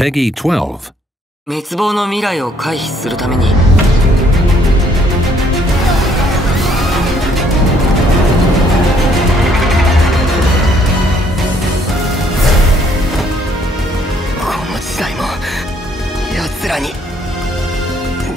Peggy 12. 滅亡の未来を回避するために。この時代も奴らに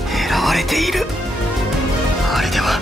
狙われている。あれでは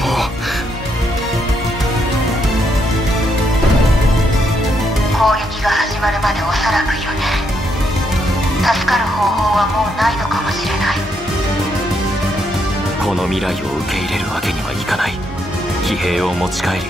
もう。攻撃が始まるまでおそらく4年助かる方法はもうないのかもしれない。この未来を受け入れるわけにはいかない。騎兵を持ち帰り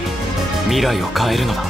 未来を変えるのだ。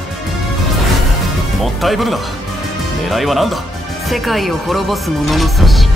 もったいぶるな。狙いは何だ？世界を滅ぼす者の阻止。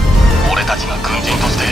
俺たちが軍人として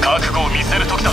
覚悟を見せる時だ。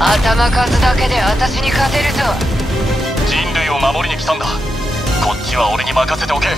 頭数だけで私に勝てるとは人類を守りに来たんだ。こっちは俺に任せておけ